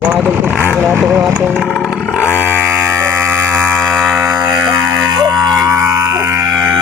Mga idol, wala ito ng ating...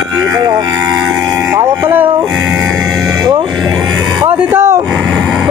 Di ba yan? Kaya pala yun. Oh. Oh, dito!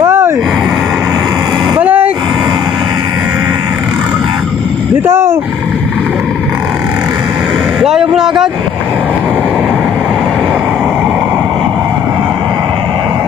Hoy! Balik! Dito! Layo mo na agad!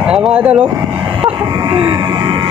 Ayan mga idol, oh.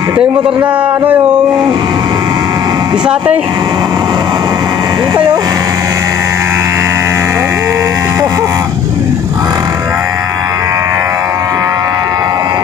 Ito yung motor na ano yung Bisate. Dito tayo.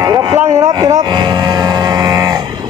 hirap lang, hirap, hirap.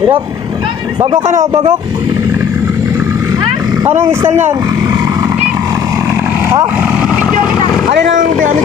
Hirap. Bagok ano, bagok. Anong style niyan? Ha? Alin ang ano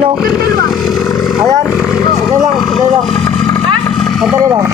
Ito dalawa. Ayan. Sige lang, sige lang. Ha? Sandali lang.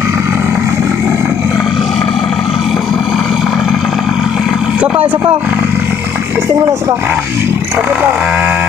Isa pa, isa pa. Testing mo na, isa pa. Saglit lang.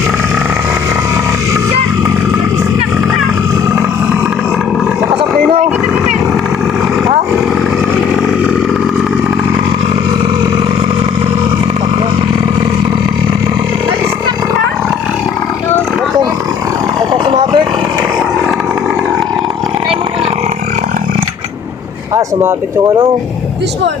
Ah, sumabit yung ano. This one.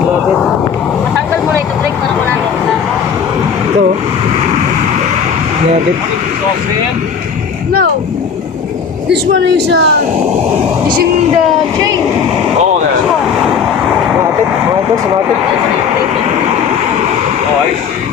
Sumabit. Matanggal mo na ito, break para wala na ito. Ito. Sumabit. No. This one is uh is in the chain. Oh, yeah. This one. Sumabit. Mga ito, sumabit. Oh, I see.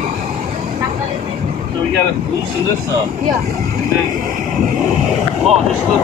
So we gotta loosen this up. Yeah. Then, oh, just look.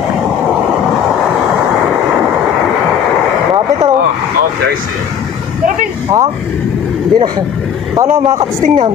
Oh, it. Pero pin. Ha? Hindi na. Paano makakatisting yan?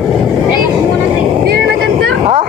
Eh, muna. Hindi na maganda. Ha?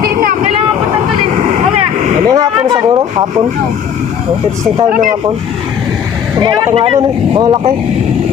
Hindi na. Kailangan pa tanggalin. Mamaya. Ano nga hapon siguro? Hapon? Oh, testing tayo ng hapon. Malaki nga ano eh. Malaki.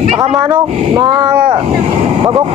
Saka maano, ma... Bagok.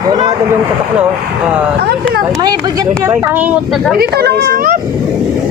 Yan na natin yung tatak na oh. Ah, Ang pinag... May bagyan bike. tangingot ka daw. Hindi talong racing. angat.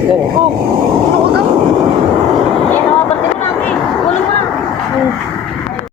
yan. Oh. Ano ko daw?